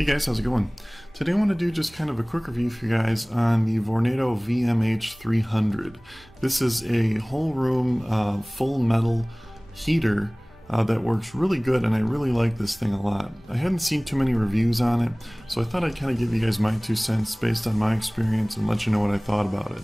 Hey guys, how's it going? Today I want to do just kind of a quick review for you guys on the Vornado VMH300. This is a whole room uh, full metal heater uh, that works really good and I really like this thing a lot. I hadn't seen too many reviews on it, so I thought I'd kind of give you guys my two cents based on my experience and let you know what I thought about it.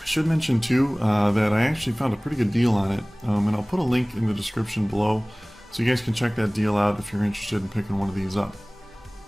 I should mention too uh, that I actually found a pretty good deal on it, um, and I'll put a link in the description below so you guys can check that deal out if you're interested in picking one of these up.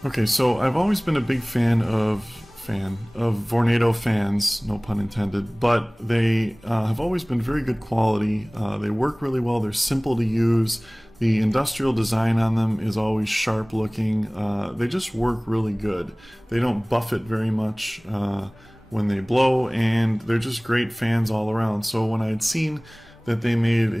Okay, so I've always been a big fan of fan of Vornado fans, no pun intended, but they uh, have always been very good quality. Uh, they work really well. They're simple to use. The industrial design on them is always sharp looking. Uh, they just work really good. They don't buffet very much uh, when they blow, and they're just great fans all around. So when I had seen that they made a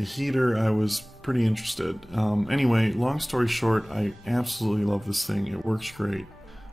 heater, I was pretty interested. Um, anyway, long story short, I absolutely love this thing. It works great.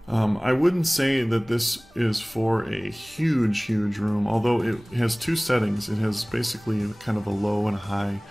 Um, I wouldn't say that this is for a huge, huge room, although it has two settings. It has basically kind of a low and a high.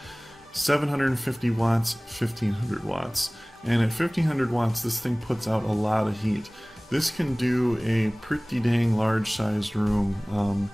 750 watts, 1500 watts. And at 1500 watts, this thing puts out a lot of heat. This can do a pretty dang large sized room. Um,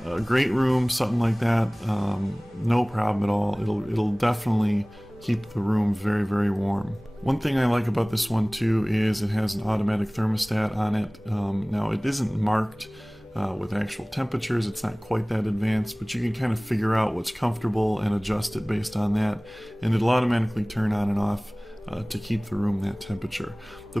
a great room, something like that, um, no problem at all. It'll it'll definitely keep the room very very warm. One thing I like about this one too is it has an automatic thermostat on it. Um, now it isn't marked uh, with actual temperatures, it's not quite that advanced, but you can kind of figure out what's comfortable and adjust it based on that, and it'll automatically turn on and off uh, to keep the room that temperature. The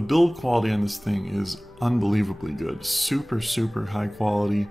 build quality on this thing is unbelievably good. Super, super high quality,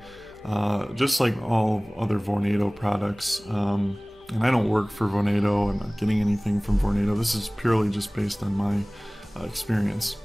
uh, just like all other Vornado products. Um, and I don't work for Vornado, I'm not getting anything from Vornado. This is purely just based on my uh, experience.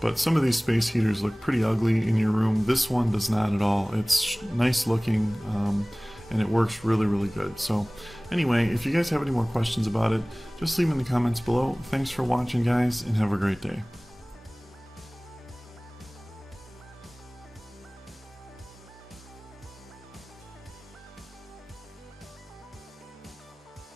But some of these space heaters look pretty ugly in your room. This one does not at all. It's nice looking. Um, and it works really, really good. So anyway, if you guys have any more questions about it, just leave them in the comments below. Thanks for watching, guys, and have a great day.